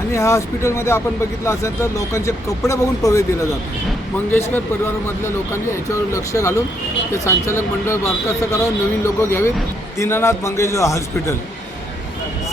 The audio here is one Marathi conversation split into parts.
आणि ह्या हॉस्पिटलमध्ये आपण बघितलं असेल तर लोकांचे कपडे बघून प्रवेश दिला जातो. मंगेशकर परिवारामधल्या लोकांनी याच्यावर लक्ष घालून ते संचालक मंडळ बरखास्त करावं नवीन लोक घ्यावीत. दीनानाथ मंगेशकर हॉस्पिटल.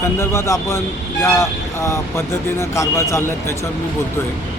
संदर्भात आपण ज्या पद्धतीनं कारभार चालला आहे त्याच्यावर मी बोलतो आहे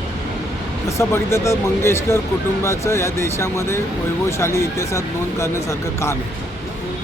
तसं बघितलं तर मंगेशकर कुटुंबाचं या देशामध्ये वैभवशाली इतिहासात नोंद करण्यासारखं काम आहे.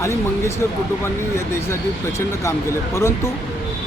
आणि मंगेशकर कुटुंबांनी या देशासाठी प्रचंड काम केले परंतु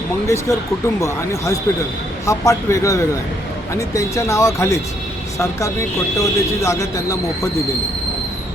मंगेशकर कुटुंब आणि हॉस्पिटल हा पाठ वेगळा वेगळा आहे. आणि त्यांच्या नावाखालीच सरकारने कोट्यवधीची जागा त्यांना मोफत दिलेली आहे.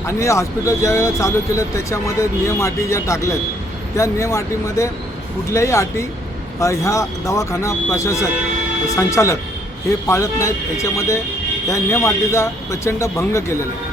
आणि हे हॉस्पिटल ज्या वेळेला चालू केलं त्याच्यामध्ये नियम अटी ज्या टाकल्यात त्या नियम अटीमध्ये कुठल्याही अटी ह्या दवाखाना प्रशासक संचालक हे पाळत नाहीत. याच्यामध्ये या नियम अटीचा प्रचंड भंग केलेला आहे.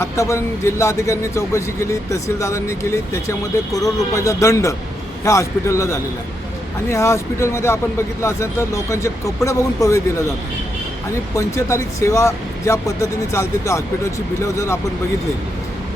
आत्तापर्यंत जिल्हा अधिकाऱ्यांनी चौकशी केली तहसीलदारांनी केली त्याच्यामध्ये करोड रुपयाचा दंड ह्या हॉस्पिटलला झालेला आहे. आणि ह्या हॉस्पिटलमध्ये आपण बघितलं असेल तर लोकांचे कपडे बघून प्रवेश दिला जातो. आणि पंचतारीख सेवा ज्या पद्धतीने चालते त्या हॉस्पिटलची बिलं जर आपण बघितली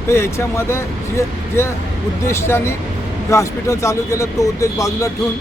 तर ह्याच्यामध्ये जे जे उद्देशाने हे हॉस्पिटल चालू केलं तो उद्देश बाजूला ठेवून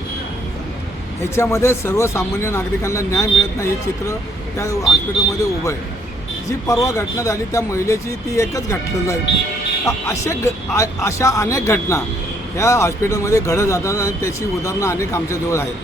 ह्याच्यामध्ये सर्वसामान्य नागरिकांना न्याय मिळत नाही हे चित्र त्या हॉस्पिटलमध्ये उभं आहे. जी परवा घटना झाली त्या महिलेची ती एकच घटना झाली. तर अशा घ आ- अशा अनेक घटना ह्या हॉस्पिटलमध्ये घडत जातात आणि त्याची उदाहरणं अनेक आमच्याजवळ आहेत.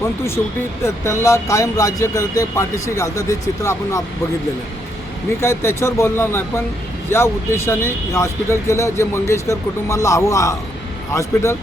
परंतु शेवटी त्यांना कायम राज्य करते पाठीशी घालतात हे चित्र आपण आप- बघितलेलं आहे. मी काय त्याच्यावर बोलणार नाही पण ज्या उद्देशाने हे हॉस्पिटल केलं जे मंगेशकर कुटुंबाला हवं हॉस्पिटल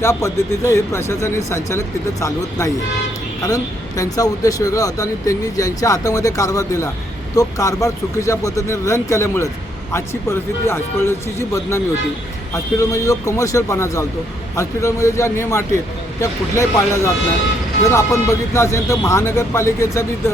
त्या पद्धतीचं हे प्रशासन हे संचालक तिथं चालवत नाही आहे कारण त्यांचा उद्देश वेगळा होता आणि त्यांनी ज्यांच्या हातामध्ये कारभार दिला तो कारभार चुकीच्या पद्धतीने रन केल्यामुळेच आजची परिस्थिती हॉस्पिटलची जी बदनामी होती हॉस्पिटलमध्ये जो कमर्शियलपणा चालतो हॉस्पिटलमध्ये ज्या नियम अटी आहेत त्या कुठल्याही पाळल्या जात नाही जर आपण बघितलं असेल तर महानगरपालिकेचा बी द-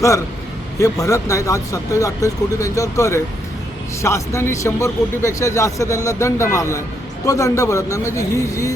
कर हे भरत नाहीत. आज सत्तावीस अठ्ठावीस कोटी त्यांच्यावर कर आहे शासनाने शंभर कोटीपेक्षा जास्त त्यांना दंड मारला आहे तो दंड भरत नाही. म्हणजे ही जी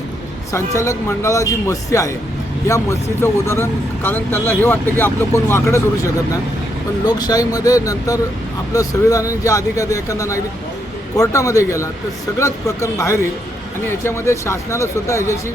संचालक मंडळाची मस्ती आहे या मस्तीचं उदाहरण कारण त्यांना हे वाटतं की आपलं कोण वाकडं करू शकत नाही. पण लोकशाहीमध्ये नंतर आपलं संविधानाने जे अधिकार एखादा नागरिक कोर्टामध्ये गेला तर सगळंच प्रकरण बाहेर येईल. आणि याच्यामध्ये शासनाला सुद्धा याच्याशी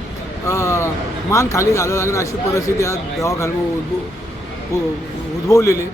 मान खाली घालावं लागेल अशी परिस्थिती आज दवाखान्या उद्भव उ- उद्भवलेली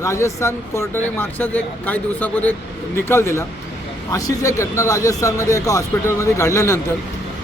राजस्थान कोर्टाने मागच्याच एक काही दिवसापूर्वी एक निकाल दिला. अशीच एक घटना राजस्थानमध्ये एका हॉस्पिटलमध्ये घडल्यानंतर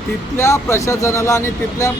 तिथल्या प्रशासनाला आणि तिथल्या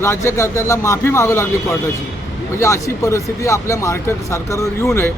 राज्यकर्त्यांना माफी मागू लागली कोर्टाची. म्हणजे अशी परिस्थिती आपल्या महाराष्ट्र सरकारवर येऊ नये.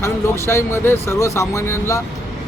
कारण लोकशाहीमध्ये सर्वसामान्यांना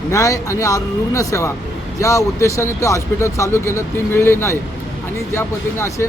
न्याय आणि रुग्णसेवा ज्या उद्देशाने ते हॉस्पिटल चालू केलं ती मिळली नाही. आणि ज्या पद्धतीने असे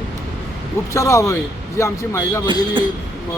उपचाराअभावी जी आमची महिला भगिनी अ,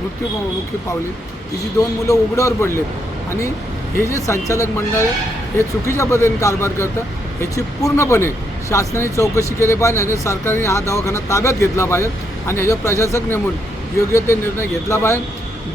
मृत्यू मुखी पावली तिची दोन मुलं उघड्यावर पडलेत आणि हे जे संचालक मंडळ हे चुकीच्या पद्धतीने कारभार करतं ह्याची पूर्णपणे शासनाने चौकशी केली पाहिजे आणि सरकारने हा दवाखाना ताब्यात घेतला पाहिजे. आणि ह्याच्यावर प्रशासक नेमून योग्य ते निर्णय घेतला पाहिजे.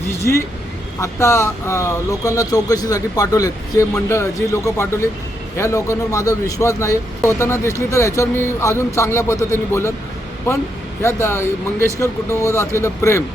जी जी आत्ता लोकांना चौकशीसाठी पाठवलेत. जे मंडळ जी लोक पाठवलीत ह्या लोकांवर माझा विश्वास नाही होताना दिसली तर ह्याच्यावर मी अजून चांगल्या पद्धतीने बोलत पण ह्या द मंगेशकर कुटुंबावर असलेलं प्रेम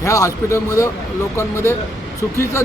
ह्या हॉस्पिटलमध्ये लोकांमध्ये चुकीचा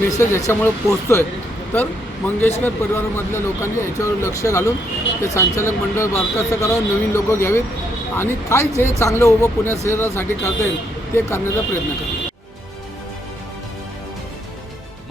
मेसेज पोहोचतो आहे तर मंगेशकर परिवारामधल्या लोकांनी याच्यावर लक्ष घालून ते संचालक मंडळ बरखास्त करावं नवीन लोक घ्यावीत आणि काय जे चांगलं उभं पुण्या शहरासाठी करता येईल ते करण्याचा प्रयत्न करा.